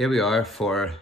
here we are for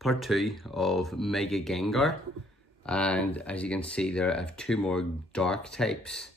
part two of Mega Gengar. And as you can see there, I have two more dark types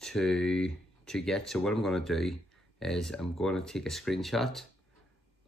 to, to get. So what I'm gonna do is I'm gonna take a screenshot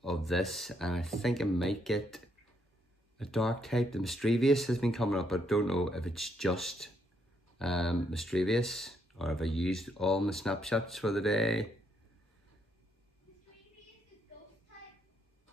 of this and I think I might get a dark type. The Misdreavus has been coming up. But I don't know if it's just um, Misdreavus or if I used all my snapshots for the day.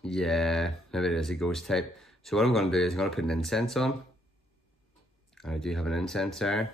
Yeah, maybe it is a ghost type. So what I'm going to do is I'm going to put an incense on. I do have an incense there.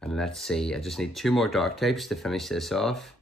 And let's see, I just need two more dark types to finish this off.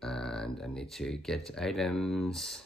And I need to get items.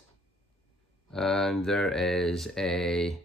And there is a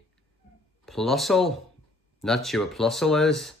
Plusle. Not sure what Plusle is.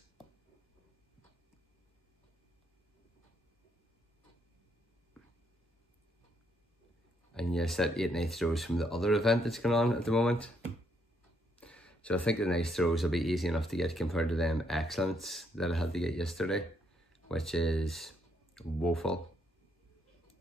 And yes, that eight nice throws from the other event that's going on at the moment. So I think the nice throws will be easy enough to get compared to them excellence that I had to get yesterday, which is woeful.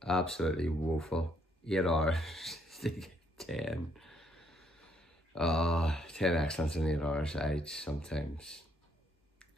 Absolutely woeful. Eight hours to get 10. Uh, 10 excellence in eight hours. I sometimes,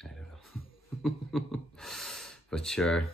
I don't know. but sure,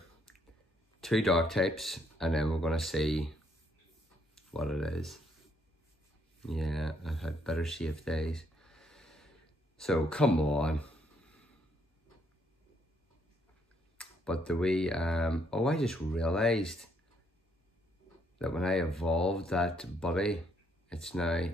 two dark types, and then we're going to see what it is. Yeah, I've had better safe days. So come on. But the way, um, oh, I just realised that when I evolved that buddy, it's now,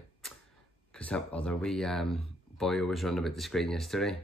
because that other wee um, boy was running about the screen yesterday,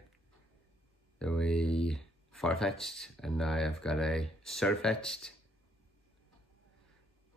the wee Farfetch'd, and now I've got a Sirfetch'd.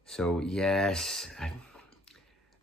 So yes,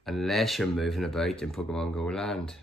unless you're moving about in Pokemon Go land,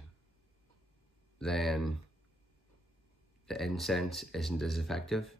then the incense isn't as effective.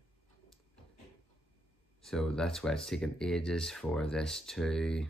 So that's why it's taken ages for this to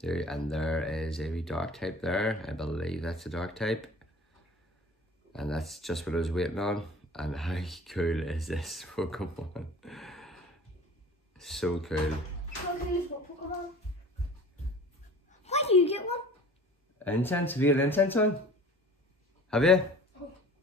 do. And there is a dark type there. I believe that's a dark type. And that's just what I was waiting on. And how cool is this Pokemon? So cool. How cool is what? Why do you get one? Incense? Have you got an incense on? Have you?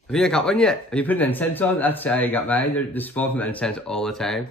Have you got one yet? Have you put an incense on? That's how I got mine. They're, they spawn from incense all the time.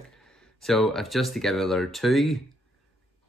So I've just to get another two.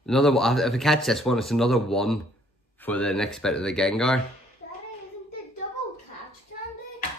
Another one. If I catch this one, it's another one for the next bit of the Gengar. Daddy, isn't it double catch candy?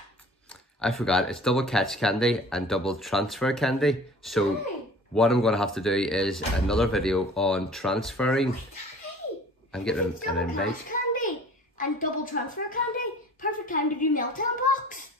I forgot. It's double catch candy and double transfer candy. So what I'm going to have to do is another video on transferring Daddy, and getting it's an, an double invite. candy and double transfer candy. Perfect time to do meltdown box.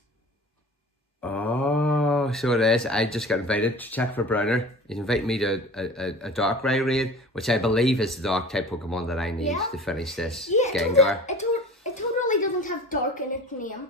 Oh, so it is. I just got invited to check for Browner. He's invited me to a, a, a Darkrai raid, which I believe is the dark type Pokemon that I need Yeah. to finish this Yeah, it, Gengar. it, to- it totally doesn't have dark in its name.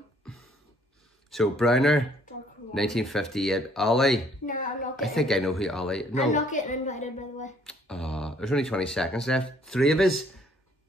So Browner, Dark. 1958. Ollie. No, I'm not I think I know who. I'm No, not getting invited, by the way. uh, there's only 20 seconds left. Three of us.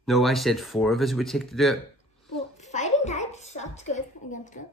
No, I said four of us would take to do it. Well, fighting types, that's good against it.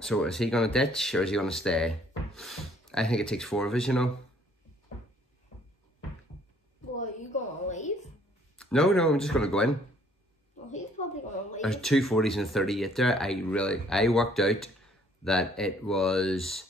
So is he gonna ditch or is he gonna stay? I think it takes four of us, you know. Well, you gonna leave? No, no, I'm just gonna go in. Well, he's probably gonna leave. There's two forties and a thirty-eight there. I really, I worked out that it was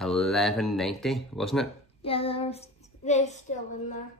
eleven ninety, wasn't it? Yeah, there's, they're still in there.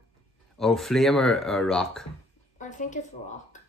Oh, flame or, or rock. I think it's rock.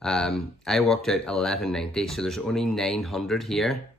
Um, I worked out eleven ninety, so there's only nine hundred here,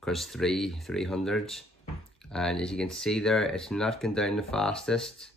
cause three three hundreds, and as you can see there, it's not going down the fastest.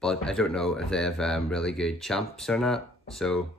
But I don't know if they have um, really good champs or not, so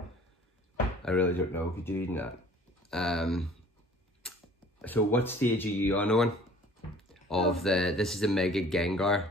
I really don't know. Could you even that? Um, so what stage are you on, Owen? Of the this is a Mega Gengar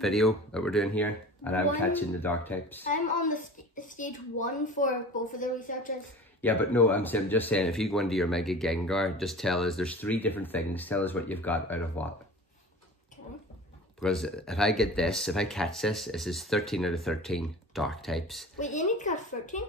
video that we're doing here, and I'm One- catching the dark types. I'm on the st- stage one for both of the researchers. Yeah, but no, I'm, I'm just saying, if you go into your Mega Gengar, just tell us there's three different things. Tell us what you've got out of what. Okay. Because if I get this, if I catch this, this is 13 out of 13 dark types. Wait, you need to catch 13?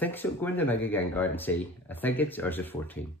I think so. Go into Mega Gang Gengar and see. I think it's, or is it 14?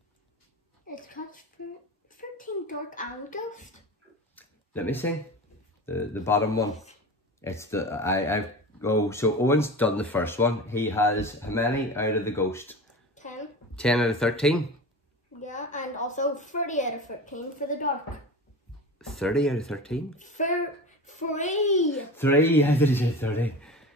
It's thir- 13 dark and ghost. Let me see. the, the bottom one. It's the, I, I've, oh, so Owen's done the first one. He has how many out of the ghost? 10. 10 out of 13? Yeah, and also 30 out of 13 for the dark. 30 out of 13? For free. 3 out of 30.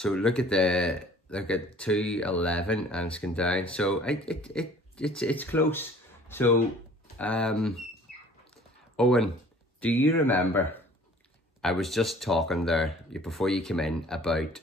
So look at the, look at 211 and it's gone down. So it, it, it, it's, it's close. So, um, Owen, do you remember? I was just talking there before you came in about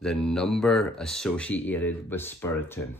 the number associated with Spiritomb.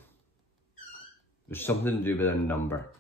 There's something to do with a number.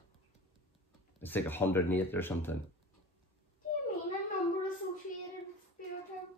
It's like 108 or something. Do you mean a number associated with Spiritomb?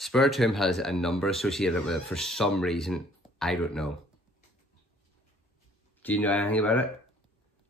Spiritomb has a number associated with it for some reason. I don't know. Do you know anything about it?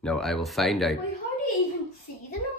No, I will find out. Wait, how do you even see the number?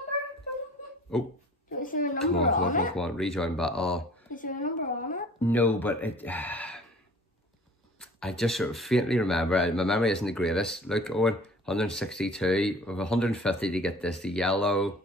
Oh, Is there a number come on, come on, on come on, it? come on. Rejoin battle. Is there a number on it? No, but it. I just sort of faintly remember. My memory isn't the greatest. Look, Owen, 162 of 150 to get this. The yellow.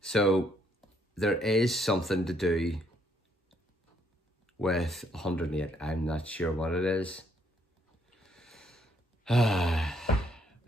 So, there is something to do with 108. I'm not sure what it is.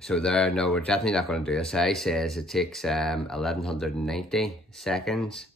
so there, no, we're definitely not going to do this. I says it takes um 1190 seconds.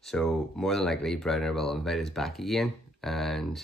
So more than likely, Browner will invite us back again and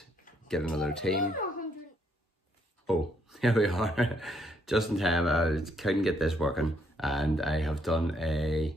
get another team. Oh, here we are. Just in time, I couldn't get this working, and I have done a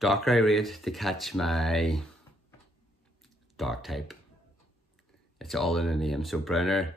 Darkrai raid to catch my Dark type. It's all in the name. So Browner,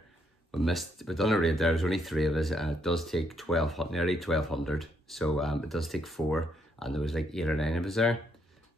we missed. We done a raid there. There's only three of us, and it does take twelve, nearly twelve hundred. So um, it does take four, and there was like eight or nine of us there.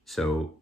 So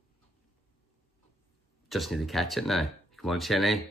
just need to catch it now. Come on, Cheney.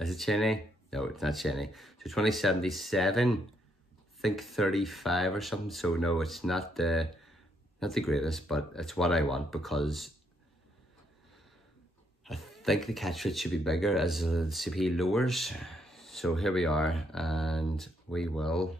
Is it Cheney? No, it's not Cheney. So 2077, I think 35 or something. So no, it's not the not the greatest, but it's what I want because I think the catch rate should be bigger as the CP lowers. So here we are, and we will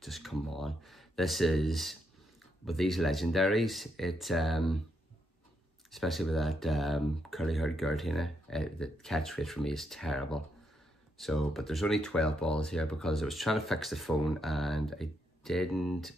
just come on. This is with these legendaries. It um, especially with that um, curly haired Giratina, uh, the catch rate for me is terrible. So, but there's only 12 balls here because I was trying to fix the phone and I didn't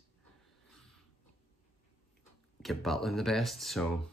get battling the best. So,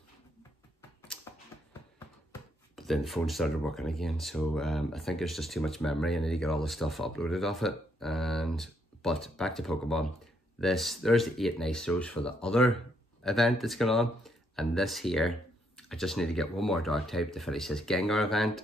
but then the phone started working again. So um, I think there's just too much memory. I need to get all the stuff uploaded off it. And but back to Pokemon. This there's the eight Nitros for the other event that's going on, and this here, I just need to get one more Dark type to finish this Gengar event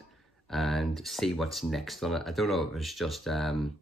and see what's next on it. I don't know if it's just um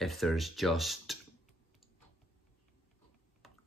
if there's just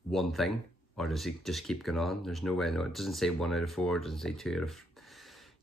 one thing or does it just keep going on? There's no way. No, it doesn't say one out of four. It doesn't say two out of,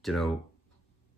you know.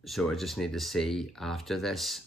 So I just need to see after this.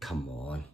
Come on.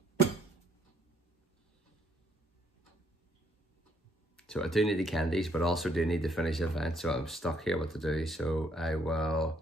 So I do need the candies, but also do need to finish the event. So I'm stuck here what to do. So I will,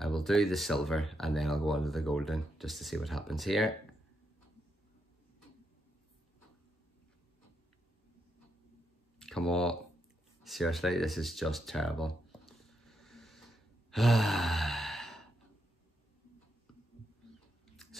I will do the silver and then I'll go on to the golden just to see what happens here. Come on. Seriously, this is just terrible. so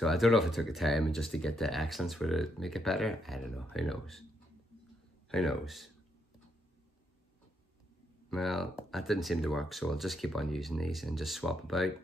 I don't know if it took a time and just to get the excellence would it make it better? I don't know. Who knows? Who knows? Well, that didn't seem to work, so I'll just keep on using these and just swap about.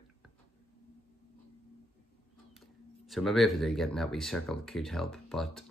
So maybe if I do get that wee circle, could help, but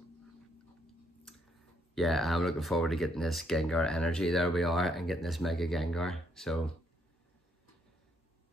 yeah, I'm looking forward to getting this Gengar energy. There we are, and getting this Mega Gengar. So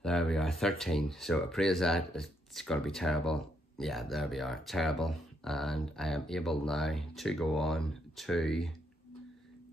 there we are, 13. So appraise that, it's going to be terrible. Yeah, there we are, terrible. And I am able now to go on to,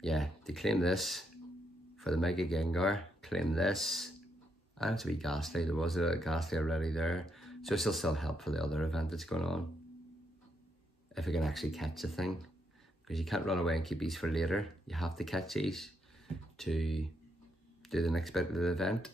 yeah, to claim this for the Mega Gengar. Claim this. And it's a wee Gastly. There was a Gastly already there. So this will still help for the other event that's going on. If I can actually catch the thing. Because you can't run away and keep these for later. You have to catch these to do the next bit of the event.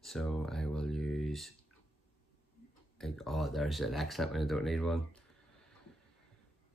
So I will use oh, there's an excellent when I don't need one.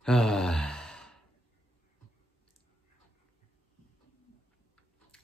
Ah.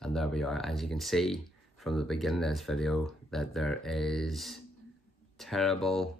And there we are. As you can see from the beginning of this video that there is terrible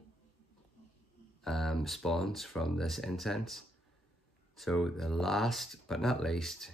um, spawns from this incense. So the last but not least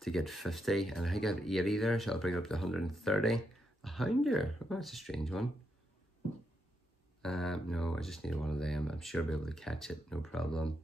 to get 50 and I think I have 80 there so I'll bring it up to 130. A Houndour, oh, that's a strange one. Um, no, I just need one of them. I'm sure I'll be able to catch it, no problem.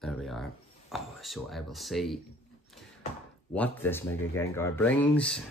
There we are. Oh, so I will see what this Mega Gengar brings.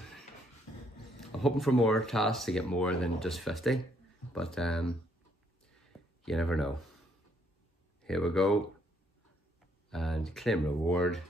I'm hoping for more tasks to get more than just 50, but um, you never know. Here we go. And claim reward.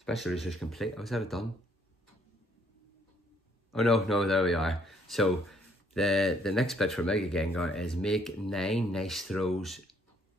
Special research complete. Oh, is that done? Oh no, no, there we are. So the the next bit for Mega Gengar is make nine nice throws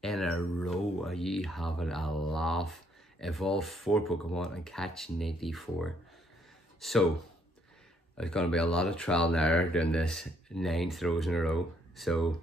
in a row. Are you having a laugh? Evolve four Pokemon and catch 94. So there's going to be a lot of trial and error doing this nine throws in a row. So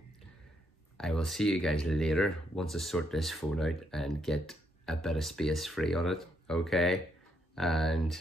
I will see you guys later once I sort this phone out and get a bit of space free on it. Okay. And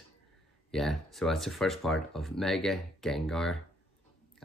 yeah, so that's the first part of Mega Gengar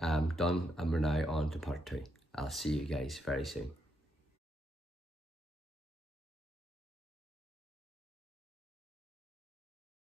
um, done and we're now on to part two. I'll see you guys very soon.